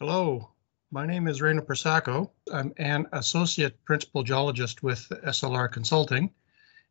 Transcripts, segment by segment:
Hello, my name is Reno Pressacco. I'm an associate principal geologist with SLR Consulting,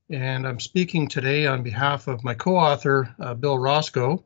and I'm speaking today on behalf of my co-author, uh, Bill Roscoe,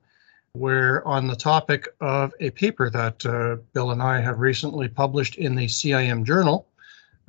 where on the topic of a paper that uh, Bill and I have recently published in the CIM Journal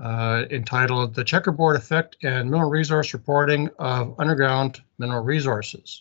uh, entitled The Checkerboard Effect and Mineral Resource Reporting of Underground Mineral Resources.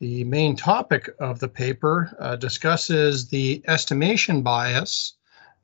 The main topic of the paper uh, discusses the estimation bias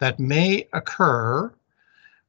that may occur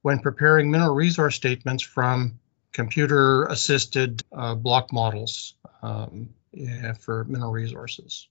when preparing mineral resource statements from computer assisted uh, block models um, yeah, for mineral resources.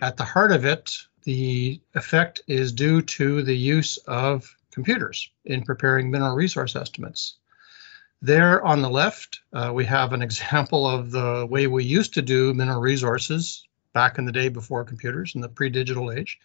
At the heart of it, the effect is due to the use of computers in preparing mineral resource estimates. There on the left, uh, we have an example of the way we used to do mineral resources back in the day before computers in the pre-digital age,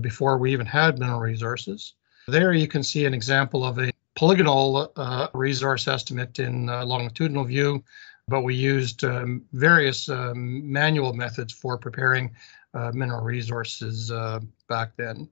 before we even had mineral resources. There you can see an example of a polygonal uh, resource estimate in uh, longitudinal view, but we used um, various um, manual methods for preparing uh, mineral resources uh, back then.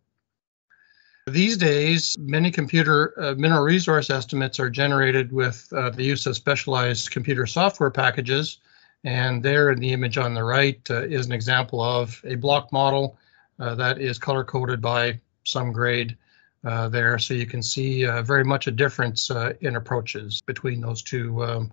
These days, many computer uh, mineral resource estimates are generated with uh, the use of specialized computer software packages. And there in the image on the right uh, is an example of a block model uh, that is color coded by some grade uh, there. So you can see uh, very much a difference in approaches between those two um,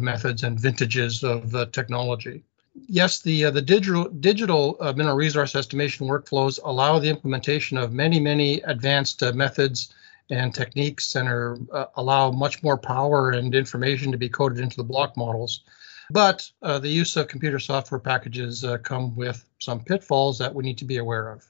methods and vintages of the technology yes, the uh, the digital digital uh, mineral resource estimation workflows allow the implementation of many many advanced uh, methods and techniques and are, uh, allow much more power and information to be coded into the block models. But uh, the use of computer software packages uh, come with some pitfalls that we need to be aware of.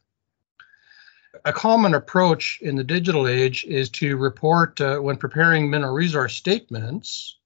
A common approach in the digital age is to report when preparing mineral resource statements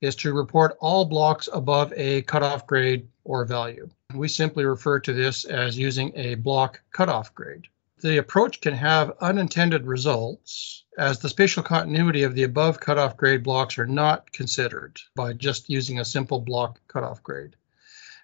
is to report all blocks above a cutoff grade or value. We simply refer to this as using a block cutoff grade. The approach can have unintended results as the spatial continuity of the above cutoff grade blocks are not considered by just using a simple block cutoff grade.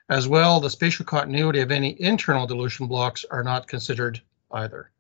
As well, the spatial continuity of any internal dilution blocks are not considered either.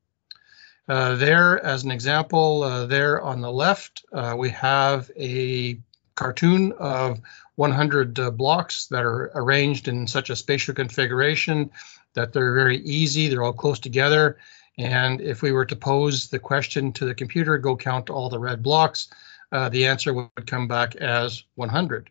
Uh, there, as an example, uh, there on the left, uh, we have a cartoon of 100 uh, blocks that are arranged in such a spatial configuration that they're very easy. They're all close together. And if we were to pose the question to the computer, go count all the red blocks, uh, the answer would come back as 100.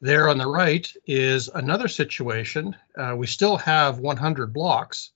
There on the right is another situation. Uh, we still have 100 blocks.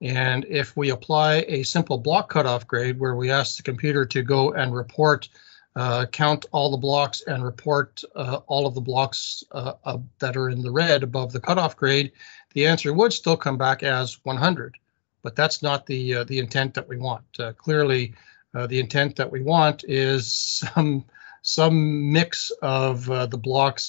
And if we apply a simple block cutoff grade where we ask the computer to go and report uh, count all the blocks and report uh, all of the blocks uh, that are in the red above the cutoff grade, the answer would still come back as 100. But that's not the uh, the intent that we want. Uh, clearly, uh, the intent that we want is some some mix of the blocks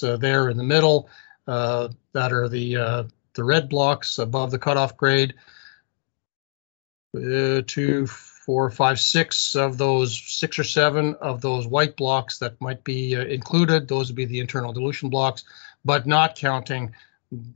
there in the middle that are the the red blocks above the cutoff grade to four, five, six of those, six or seven of those white blocks that might be uh, included. Those would be the internal dilution blocks, but not counting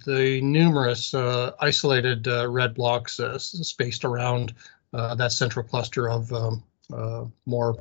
the numerous uh, isolated uh, red blocks uh, spaced around uh, that central cluster of um, uh, more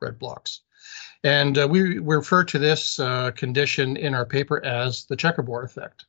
red blocks. And we, we refer to this condition in our paper as the checkerboard effect.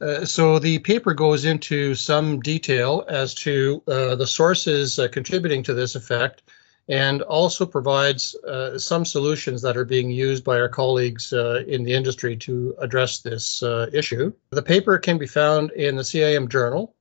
Uh, so the paper goes into some detail as to uh, the sources uh, contributing to this effect and also provides uh, some solutions that are being used by our colleagues uh, in the industry to address this issue. The paper can be found in the CIM journal.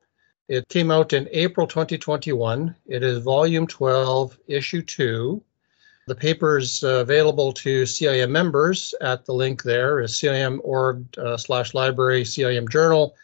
It came out in April 2021. It is volume 12, issue 2. The paper is uh, available to CIM members at the link there is CIM.org uh, slash library CIM journal.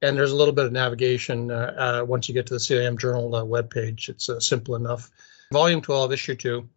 And there's a little bit of navigation uh, uh once you get to the CIM journal uh, webpage. It's simple enough. Volume 12, issue 2.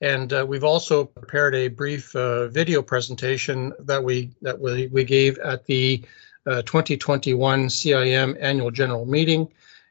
And we've also prepared a brief video presentation that we that we, we gave at the 2021 CIM annual general meeting.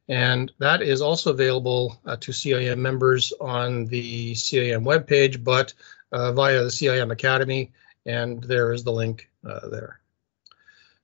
And that is also available uh, to CIM members on the CIM webpage, but uh, via the CIM Academy, and there is the link uh, there.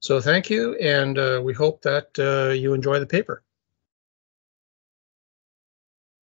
So thank you, and uh, we hope that uh, you enjoy the paper.